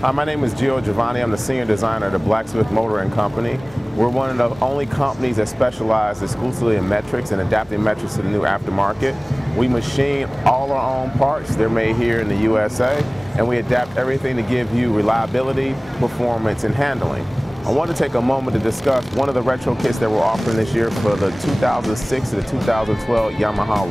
Hi, my name is Gio Giovanni. I'm the senior designer at the Blacksmith and Company. We're one of the only companies that specialize exclusively in metrics and adapting metrics to the new aftermarket. We machine all our own parts. They're made here in the USA, and we adapt everything to give you reliability, performance, and handling. I want to take a moment to discuss one of the retro kits that we're offering this year for the 2006 to the 2012 Yamaha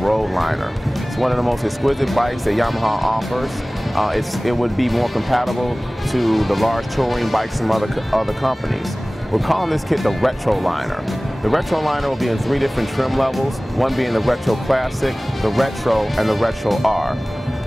Roadliner. It's one of the most exquisite bikes that Yamaha offers. Uh, it would be more compatible to the large touring bikes from other, other companies. We're calling this kit the Retro Liner. The Retro Liner will be in three different trim levels, one being the Retro Classic, the Retro, and the Retro R.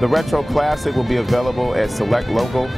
The Retro Classic will be available at select local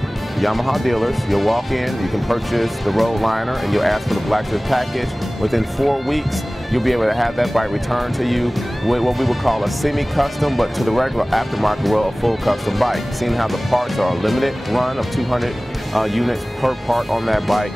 Yamaha dealers. You'll walk in, you can purchase the Road Liner, and you'll ask for the Blacksmith package. Within four weeks, you'll be able to have that bike returned to you with what we would call a semi-custom, but to the regular aftermarket world, a full custom bike. Seeing how the parts are a limited run of 200 uh, units per part on that bike,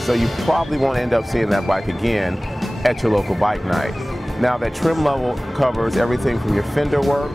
so you probably won't end up seeing that bike again at your local bike night. Now that trim level covers everything from your fender work,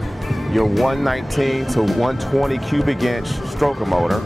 your 119 to 120 cubic inch stroker motor,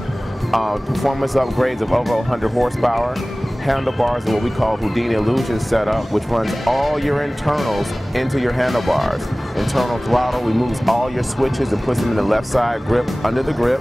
uh, performance upgrades of over 100 horsepower, handlebars and what we call Houdini Illusion setup, which runs all your internals into your handlebars. Internal throttle removes all your switches and puts them in the left side grip under the grip.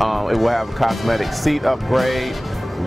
Um, it will have a cosmetic seat upgrade,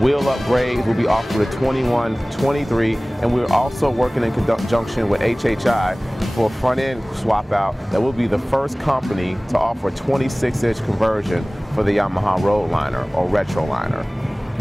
wheel upgrades will be offered at 21, 23, and we're also working in conjunction with HHI for a front end swap out that will be the first company to offer a 26 inch conversion for the Yamaha Roadliner or Retroliner.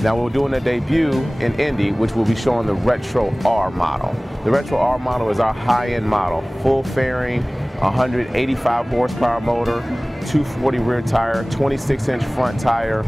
Now we're doing a debut in Indy, which will be showing the Retro R model. The Retro R model is our high-end model, full fairing, 185 horsepower motor, 240 rear tire, 26 inch front tire,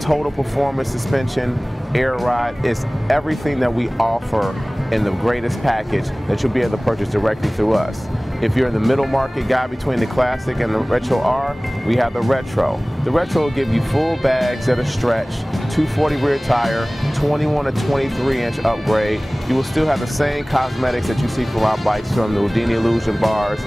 total performance suspension, air ride. It's everything that we offer in the greatest package that you'll be able to purchase directly through us. If you're in the middle market guy between the Classic and the Retro R, we have the Retro. The Retro will give you full bags that are stretched, 240 rear tire, 21 to 23 inch upgrade. You will still have the same cosmetics that you see from our bikes from the Houdini Illusion bars,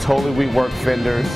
totally reworked fenders,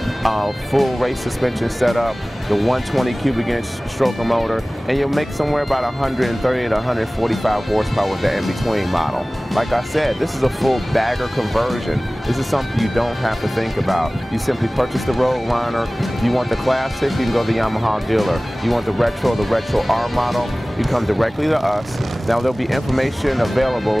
uh, full race suspension setup, the 120 cubic inch stroker motor, and you'll make somewhere about 130 to 145 horsepower with the in-between model. Like I said, this is a full bagger conversion. This is something you don't have to think about. You simply purchase the Roadliner. If you want the Classic, you can go to the Yamaha dealer. You want the Retro, the Retro R model, you come directly to us. Now there'll be information available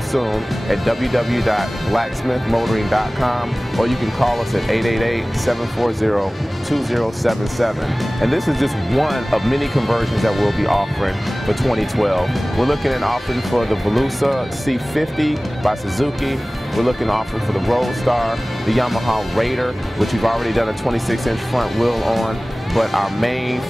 soon at www.blacksmithmotoring.com or you can call us at 888-740-2077. And this is just one of many conversions that we'll be offering for 2012. We're looking at offering for the Volusia C50 by Suzuki. We're looking offering for the Roadstar, the Yamaha Raider, which we've already done a 26-inch front wheel on. But our main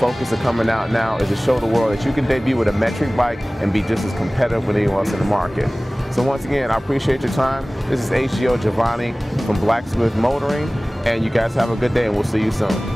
focus of coming out now is to show the world that you can debut with a metric bike and be just as competitive with anyone else in the market. So once again, I appreciate your time. This is H Gio Giovanni from Blacksmith Motoring, and you guys have a good day, and we'll see you soon.